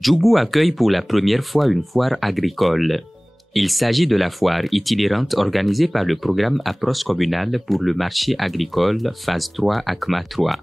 Djougou accueille pour la première fois une foire agricole. Il s'agit de la foire itinérante organisée par le programme Approche communale pour le marché agricole phase 3 ACMA 3.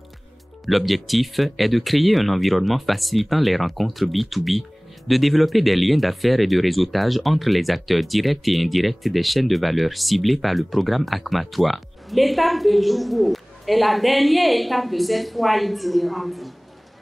L'objectif est de créer un environnement facilitant les rencontres B2B, de développer des liens d'affaires et de réseautage entre les acteurs directs et indirects des chaînes de valeur ciblées par le programme ACMA 3. L'étape de Djougou est la dernière étape de cette foire itinérante.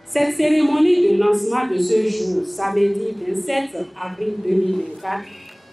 Cette cérémonie de lancement de ce jour, samedi 27 avril 2024,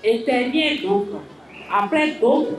intervient donc après d'autres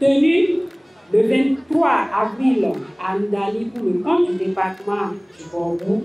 tenues le 23 avril à Ndali pour le compte du département du Bordeaux,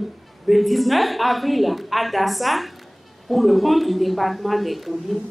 le 19 avril à Dassa pour le compte du département des collines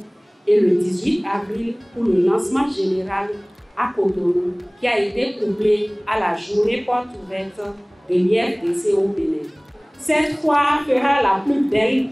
et le 18 avril pour le lancement général à Cotonou qui a été couplé à la journée porte ouverte de l'IFDC au Bénin. Cette fois fera la plus belle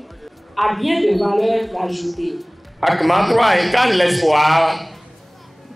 à bien de valeurs ajoutées. ACMA 3 incarne l'espoir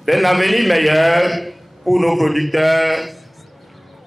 d'un avenir meilleur pour nos producteurs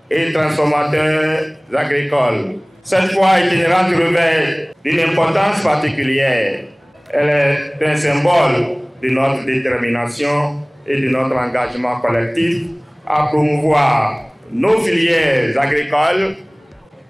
et transformateurs agricoles. Cette foi itinérante revêt d'une importance particulière. Elle est un symbole de notre détermination et de notre engagement collectif à promouvoir nos filières agricoles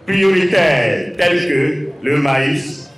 prioritaires telles que le maïs,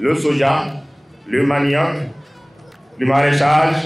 le soja, le manioc, le maraîchage,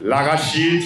l'arachide,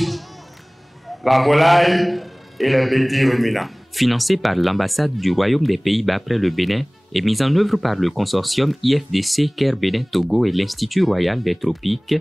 la volaille et les petits ruminants. Financé par l'ambassade du Royaume des Pays-Bas près le Bénin et mise en œuvre par le consortium IFDC Caire Bénin Togo et l'Institut royal des tropiques,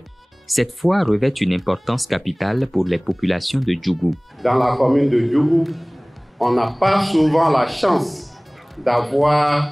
cette foire revêt une importance capitale pour les populations de Djougou. Dans la commune de Djougou, on n'a pas souvent la chance d'avoir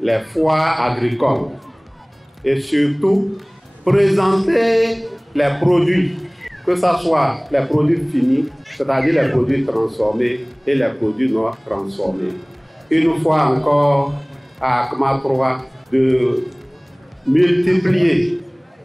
les foires agricoles et surtout présenter les produits, que ce soit les produits finis, c'est-à-dire les produits transformés et les produits non transformés. Une fois encore, à Akma 3, de multiplier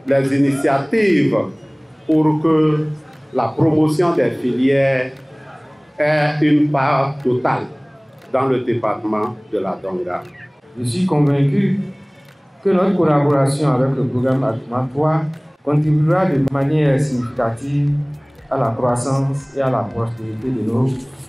les initiatives pour que la promotion des filières ait une part totale dans le département de la Donga. Je suis convaincu que notre collaboration avec le programme ACMA 3 contribuera de manière significative à la croissance et à la prospérité de nos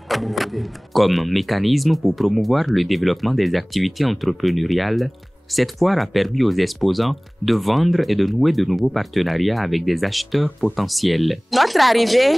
communautés. Comme mécanisme pour promouvoir le développement des activités entrepreneuriales, cette foire a permis aux exposants de vendre et de nouer de nouveaux partenariats avec des acheteurs potentiels. Notre arrivée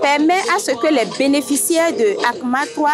permet à ce que les bénéficiaires de ACMA 3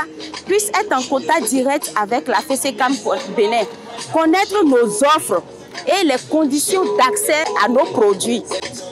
puissent être en contact direct avec la FECECAM Bénin, connaître nos offres et les conditions d'accès à nos produits.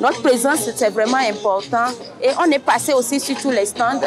Notre présence, c'est vraiment important et on est passé aussi sur tous les stands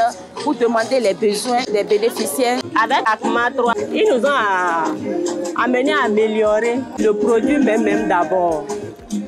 pour demander les besoins des bénéficiaires. Avec ACMA 3, ils nous ont amené à améliorer le produit même, d'abord.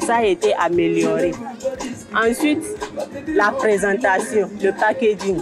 Ça a été amélioré. Ensuite, la présentation, le packaging,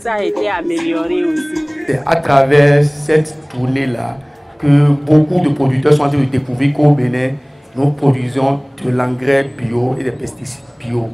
ça a été amélioré aussi. C'est à travers cette tournée-là que beaucoup de producteurs sont en train de découvrir qu'au Bénin, nous produisons de l'engrais bio et des pesticides bio.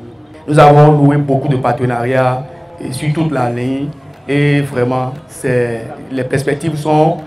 Nous avons noué beaucoup de partenariats sur toute la ligne et vraiment, les perspectives sont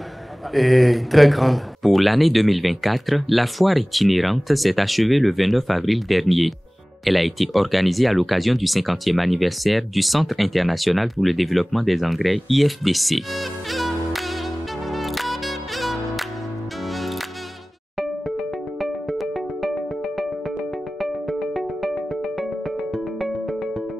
très grandes. Pour l'année 2024, la foire itinérante s'est achevée le 29 avril dernier. Elle a été organisée à l'occasion du 50e anniversaire du Centre international pour le développement des engrais IFDC.